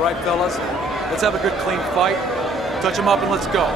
All right, fellas, let's have a good clean fight. Touch them up and let's go.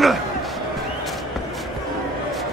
Ugh!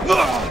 Ah!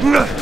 으아!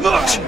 March!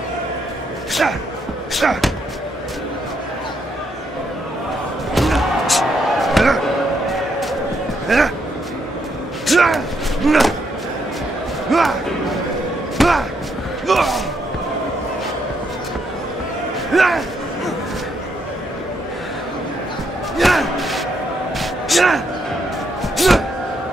Yeah!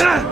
Shut up!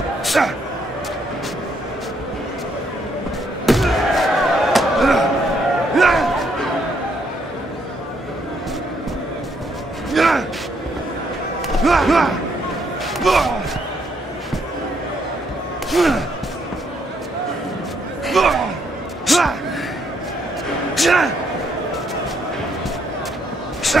是是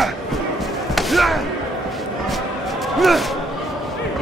是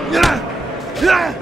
你来。你来。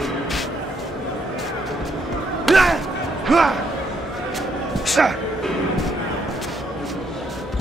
你来。是是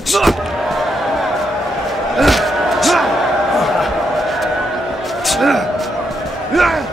是。嗯是。嗯嗯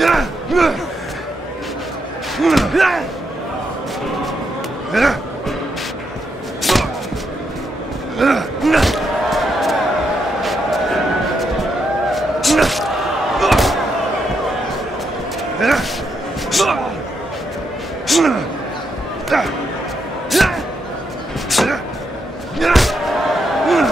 Ah!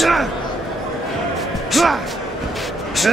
起来是啊是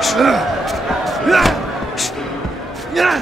是是你来你来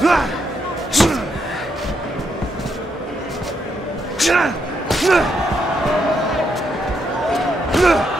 是是起来是是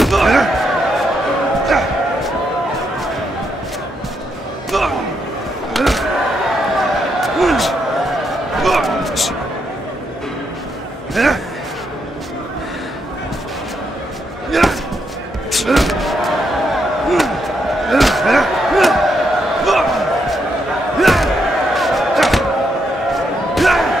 three,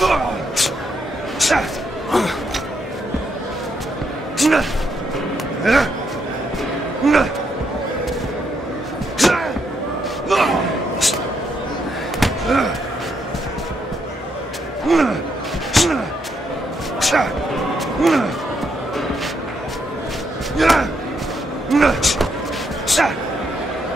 four,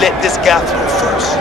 let this guy throw first.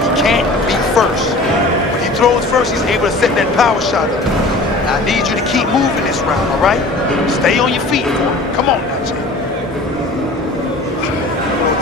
He can't be first. When he throws first, he's able to set that power shot up. I need you to keep moving this round, all right? Stay on your feet. Come on now, Jay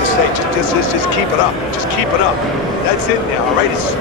just say, just, just, just, just keep it up. Just keep it up. That's it now, all right? It's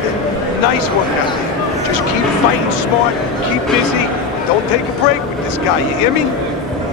nice work. Just keep fighting smart, keep busy. Don't take a break with this guy, you hear me?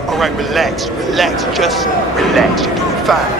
All right, relax, relax, just relax. You're doing fine.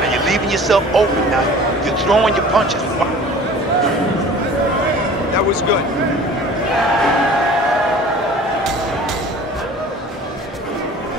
Now you're leaving yourself open now. You're throwing your punches. That was good.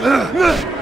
Ugh.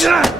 Sure.